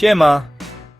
Siema!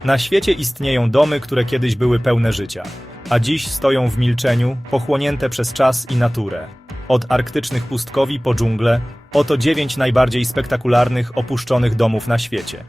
Na świecie istnieją domy, które kiedyś były pełne życia, a dziś stoją w milczeniu, pochłonięte przez czas i naturę. Od arktycznych pustkowi po dżunglę, oto dziewięć najbardziej spektakularnych, opuszczonych domów na świecie.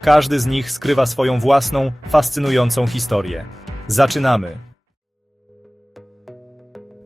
Każdy z nich skrywa swoją własną, fascynującą historię. Zaczynamy!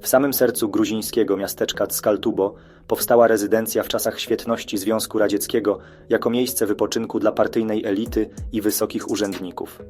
W samym sercu gruzińskiego miasteczka Skaltubo powstała rezydencja w czasach świetności Związku Radzieckiego jako miejsce wypoczynku dla partyjnej elity i wysokich urzędników.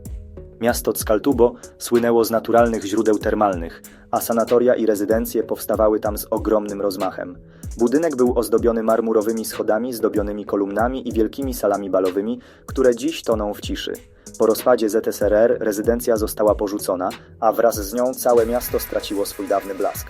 Miasto Skaltubo słynęło z naturalnych źródeł termalnych, a sanatoria i rezydencje powstawały tam z ogromnym rozmachem. Budynek był ozdobiony marmurowymi schodami, zdobionymi kolumnami i wielkimi salami balowymi, które dziś toną w ciszy. Po rozpadzie ZSRR rezydencja została porzucona, a wraz z nią całe miasto straciło swój dawny blask.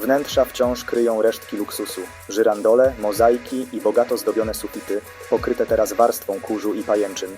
Wnętrza wciąż kryją resztki luksusu. Żyrandole, mozaiki i bogato zdobione sufity, pokryte teraz warstwą kurzu i pajęczyn.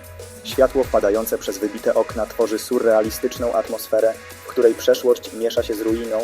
Światło wpadające przez wybite okna tworzy surrealistyczną atmosferę, w której przeszłość miesza się z ruiną.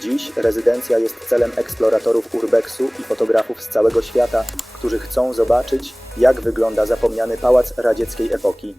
Dziś rezydencja jest celem eksploratorów urbexu i fotografów z całego świata, którzy chcą zobaczyć, jak wygląda zapomniany pałac radzieckiej epoki.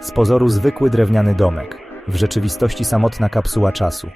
Z pozoru zwykły drewniany domek, w rzeczywistości samotna kapsuła czasu.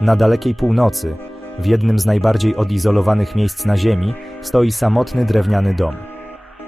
Na dalekiej północy, w jednym z najbardziej odizolowanych miejsc na Ziemi, stoi samotny drewniany dom.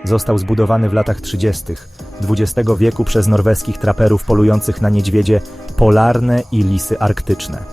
Został zbudowany w latach 30. XX wieku przez norweskich traperów polujących na niedźwiedzie polarne i lisy arktyczne.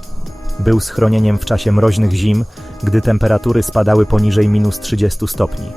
Był schronieniem w czasie mroźnych zim, gdy temperatury spadały poniżej minus 30 stopni.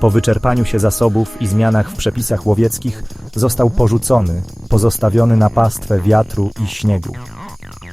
Po wyczerpaniu się zasobów i zmianach w przepisach łowieckich został porzucony, pozostawiony na pastwę wiatru i śniegu.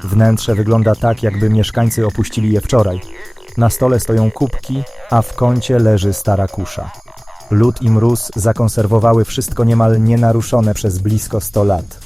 Wnętrze wygląda tak, jakby mieszkańcy opuścili je wczoraj. Na stole stoją kubki, a w kącie leży stara kusza. Lód i mróz zakonserwowały wszystko niemal nienaruszone przez blisko 100 lat.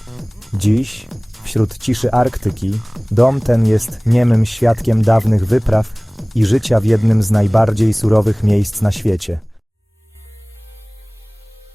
Dziś, wśród ciszy Arktyki, dom ten jest niemym świadkiem dawnych wypraw i życia w jednym z najbardziej surowych miejsc na świecie.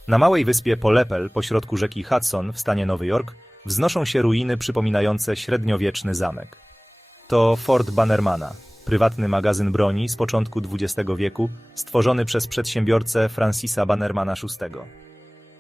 Na małej wyspie Polepel, pośrodku rzeki Hudson w stanie Nowy Jork, wznoszą się ruiny przypominające średniowieczny zamek. To Fort Bannermana, prywatny magazyn broni z początku XX wieku, stworzony przez przedsiębiorcę Francisa Bannermana VI.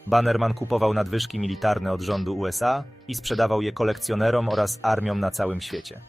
Bannerman kupował nadwyżki militarne od rządu USA i sprzedawał je kolekcjonerom oraz armiom na całym świecie.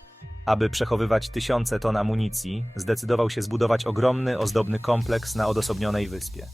Aby przechowywać tysiące ton amunicji, zdecydował się zbudować ogromny, ozdobny kompleks na odosobnionej wyspie.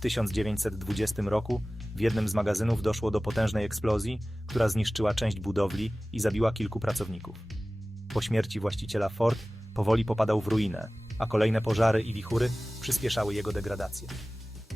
W 1920 roku w jednym z magazynów doszło do potężnej eksplozji, która zniszczyła część budowli i zabiła kilku pracowników. Po śmierci właściciela fort powoli popadał w ruinę, a kolejne pożary i wichury przyspieszały jego degradację.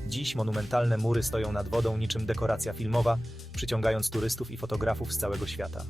Dziś monumentalne mury stoją nad wodą niczym dekoracja filmowa, przyciągając turystów i fotografów z całego świata.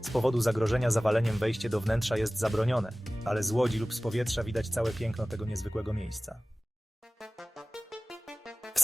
Z powodu zagrożenia zawaleniem wejście do wnętrza jest zabronione, ale z łodzi lub z powietrza widać całe piękno tego niezwykłego miejsca.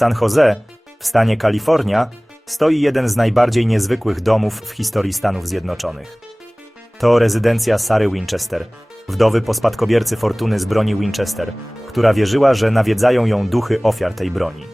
San Jose, w stanie Kalifornia, stoi jeden z najbardziej niezwykłych domów w historii Stanów Zjednoczonych. To rezydencja Sary Winchester, wdowy po spadkobiercy fortuny z broni Winchester, która wierzyła, że nawiedzają ją duchy ofiar tej broni.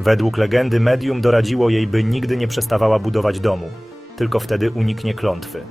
Według legendy medium doradziło jej, by nigdy nie przestawała budować domu, tylko wtedy uniknie klątwy.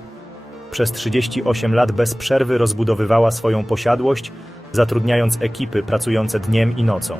Przez 38 lat bez przerwy rozbudowywała swoją posiadłość, zatrudniając ekipy pracujące dniem i nocą.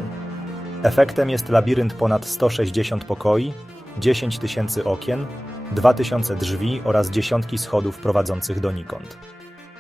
Efektem jest labirynt ponad 160 pokoi, 10 tysięcy okien, 2000 drzwi oraz dziesiątki schodów prowadzących donikąd.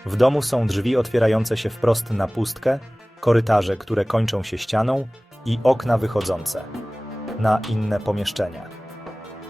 W domu są drzwi otwierające się wprost na pustkę, korytarze, które kończą się ścianą i okna wychodzące na inne pomieszczenia.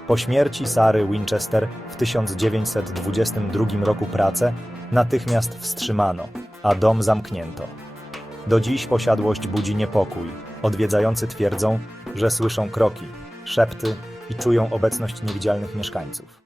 Po śmierci Sary Winchester w 1922 roku pracę natychmiast wstrzymano, a dom zamknięto. Do dziś posiadłość budzi niepokój. Odwiedzający twierdzą, że słyszą kroki, szepty i czują obecność niewidzialnych mieszkańców.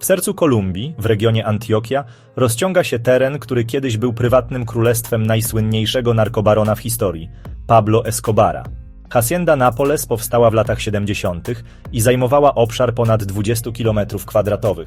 W sercu Kolumbii, w regionie Antiokia, rozciąga się teren, który kiedyś był prywatnym królestwem najsłynniejszego narkobarona w historii Pablo Escobara. Hacienda Napoles powstała w latach 70. i zajmowała obszar ponad 20 km2.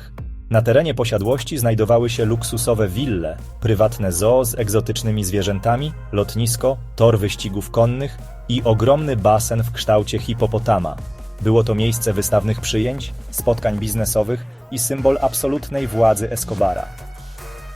Na terenie posiadłości znajdowały się luksusowe wille, prywatne zoo z egzotycznymi zwierzętami, lotnisko, tor wyścigów konnych i ogromny basen w kształcie hipopotama. Było to miejsce wystawnych przyjęć, spotkań biznesowych i symbol absolutnej władzy Escobara.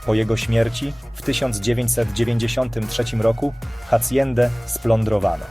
Po jego śmierci w 1993 roku Haciendę splądrowano.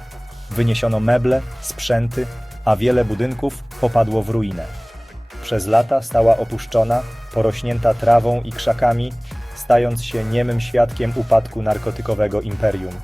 wyniesiono meble, sprzęty, a wiele budynków popadło w ruinę. Przez lata stała opuszczona, porośnięta trawą i krzakami, stając się niemym świadkiem upadku narkotykowego imperium.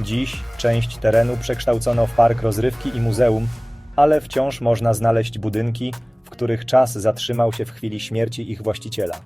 Dziś część terenu przekształcono w park rozrywki i muzeum, ale wciąż można znaleźć budynki, w których czas zatrzymał się w chwili śmierci ich właściciela.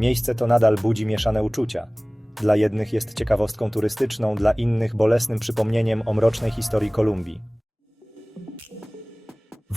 Miejsce to nadal budzi mieszane uczucia. Dla jednych jest ciekawostką turystyczną, dla innych bolesnym przypomnieniem o mrocznej historii Kolumbii.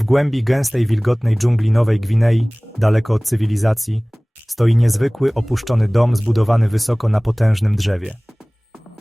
W głębi gęstej, wilgotnej dżungli Nowej Gwinei, daleko od cywilizacji, stoi niezwykły, opuszczony dom zbudowany wysoko na potężnym drzewie.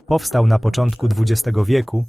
Powstał na początku XX wieku,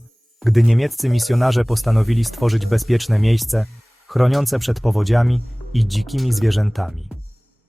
gdy niemieccy misjonarze postanowili stworzyć bezpieczne miejsce, chroniące przed powodziami i dzikimi zwierzętami.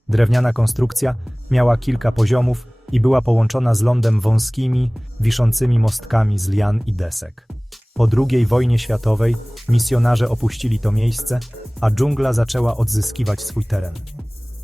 Drewniana konstrukcja miała kilka poziomów i była połączona z lądem wąskimi, wiszącymi mostkami z lian i desek. Po II wojnie światowej misjonarze opuścili to miejsce, a dżungla zaczęła odzyskiwać swój teren.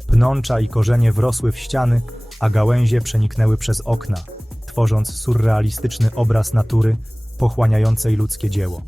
Pnącza i korzenie wrosły w ściany, a gałęzie przeniknęły przez okna, tworząc surrealistyczny obraz natury pochłaniającej ludzkie dzieło.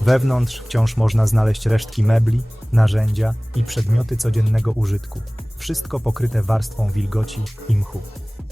Wewnątrz wciąż można znaleźć resztki mebli, narzędzia i przedmioty codziennego użytku, wszystko pokryte warstwą wilgoci i mchu.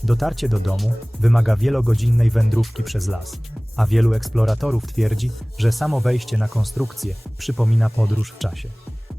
Dotarcie do domu wymaga wielogodzinnej wędrówki przez las, a wielu eksploratorów twierdzi, że samo wejście na konstrukcję przypomina podróż w czasie.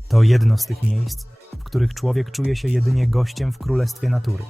To jedno z tych miejsc, w których człowiek czuje się jedynie gościem w królestwie natury.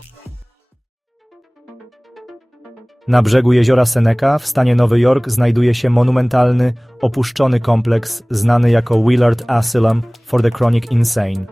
Na brzegu jeziora Seneca w stanie Nowy Jork znajduje się monumentalny, opuszczony kompleks znany jako Willard Asylum for the Chronic Insane.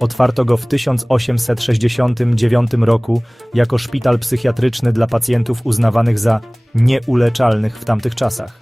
Otwarto go w 1869 roku jako szpital psychiatryczny dla pacjentów uznawanych za nieuleczalnych w tamtych czasach.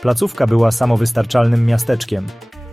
Placówka była samowystarczalnym miasteczkiem.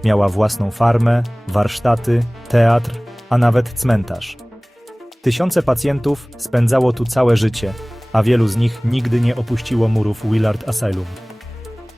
Miała własną farmę, warsztaty, teatr, a nawet cmentarz. Tysiące pacjentów spędzało tu całe życie, a wielu z nich nigdy nie opuściło murów Willard Asylum.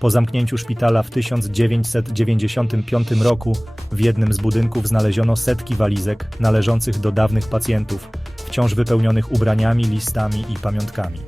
Po zamknięciu szpitala w 1995 roku w jednym z budynków znaleziono setki walizek należących do dawnych pacjentów, wciąż wypełnionych ubraniami, listami i pamiątkami.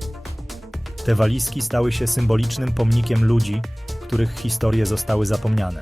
Te walizki stały się symbolicznym pomnikiem ludzi, których historie zostały zapomniane.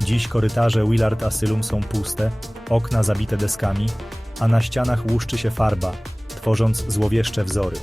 Dziś korytarze Willard Asylum są puste, okna zabite deskami, a na ścianach łuszczy się farba, tworząc złowieszcze wzory.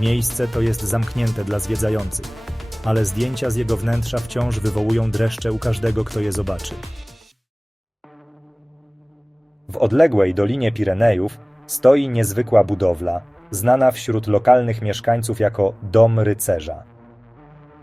Miejsce to jest zamknięte dla zwiedzających, ale zdjęcia z jego wnętrza wciąż wywołują dreszcze u każdego, kto je zobaczy. W odległej Dolinie Pirenejów stoi niezwykła budowla, znana wśród lokalnych mieszkańców jako Dom Rycerza.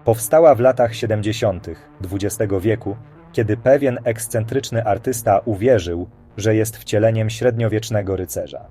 Powstała w latach 70. XX wieku, kiedy pewien ekscentryczny artysta uwierzył, że jest wcieleniem średniowiecznego rycerza.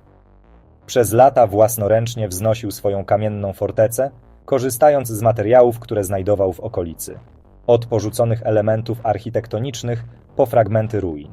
Przez lata własnoręcznie wznosił swoją kamienną fortecę, korzystając z materiałów, które znajdował w okolicy. Od porzuconych elementów architektonicznych po fragmenty ruin.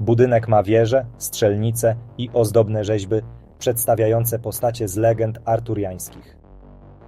Budynek ma wieże, strzelnice i ozdobne rzeźby przedstawiające postacie z legend arturiańskich.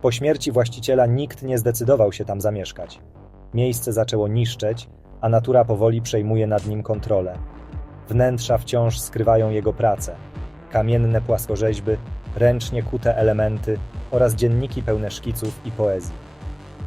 Po śmierci właściciela nikt nie zdecydował się tam zamieszkać. Miejsce zaczęło niszczeć, a natura powoli przejmuje nad nim kontrolę. Wnętrza wciąż skrywają jego prace. Kamienne płaskorzeźby, ręcznie kute elementy oraz dzienniki pełne szkiców i poezji.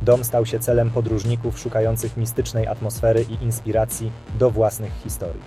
Dom stał się celem podróżników szukających mistycznej atmosfery i inspiracji do własnych historii.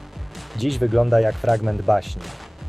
Dziś wygląda jak fragment baśni,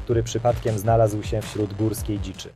który przypadkiem znalazł się wśród górskiej dziczy.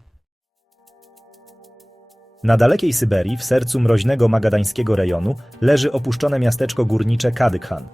Na dalekiej Syberii, w sercu mroźnego magadańskiego rejonu, leży opuszczone miasteczko górnicze Kadykhan.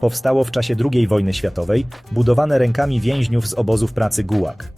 Powstało w czasie II wojny światowej, budowane rękami więźniów z obozów pracy Gułag.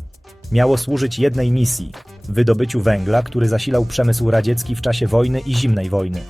Miało służyć jednej misji wydobyciu węgla, który zasilał przemysł radziecki w czasie wojny i zimnej wojny.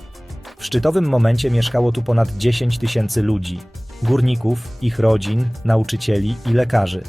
W szczytowym momencie mieszkało tu ponad 10 tysięcy ludzi górników, ich rodzin, nauczycieli i lekarzy.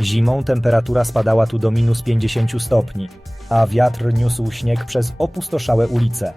Zimą temperatura spadała tu do minus 50 stopni, a wiatr niósł śnieg przez opustoszałe ulice.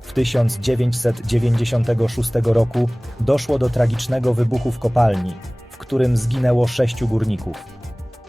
W 1996 roku doszło do tragicznego wybuchu w kopalni, w którym zginęło sześciu górników.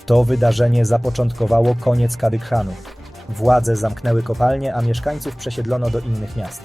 To wydarzenie zapoczątkowało koniec Kadykhanu. Władze zamknęły kopalnie, a mieszkańców przesiedlono do innych miast.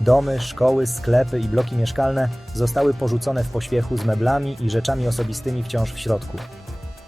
Domy, szkoły, sklepy i bloki mieszkalne zostały porzucone w pośpiechu z meblami i rzeczami osobistymi wciąż w środku.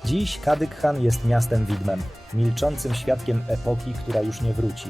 Dziś Kadykhan jest miastem widmem, milczącym świadkiem epoki, która już nie wróci.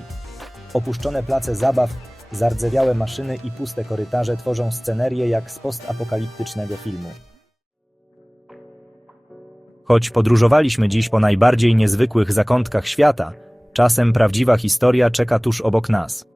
Opuszczone place zabaw Zardzewiałe maszyny i puste korytarze tworzą scenerię jak z postapokaliptycznego filmu. Choć podróżowaliśmy dziś po najbardziej niezwykłych zakątkach świata, czasem prawdziwa historia czeka tuż obok nas.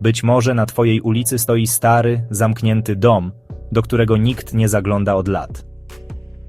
Być może na twojej ulicy stoi stary, zamknięty dom, do którego nikt nie zagląda od lat.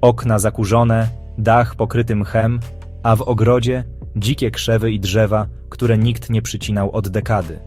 Okna zakurzone, dach pokryty mchem, a w ogrodzie dzikie krzewy i drzewa, które nikt nie przycinał od dekady.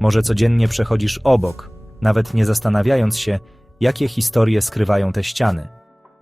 Może codziennie przechodzisz obok, nawet nie zastanawiając się, jakie historie skrywają te ściany.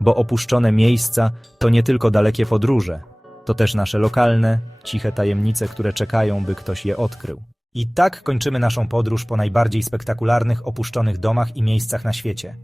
Bo opuszczone miejsca to nie tylko dalekie podróże, to też nasze lokalne, ciche tajemnice, które czekają, by ktoś je odkrył. I tak kończymy naszą podróż po najbardziej spektakularnych opuszczonych domach i miejscach na świecie.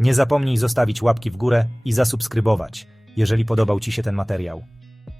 Nie zapomnij zostawić łapki w górę i zasubskrybować, jeżeli podobał Ci się ten materiał.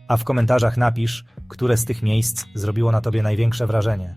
A w komentarzach napisz, które z tych miejsc zrobiło na Tobie największe wrażenie.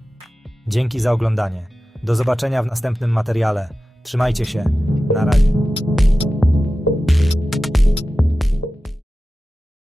Dzięki za oglądanie. Do zobaczenia w następnym materiale. Trzymajcie się. Na razie.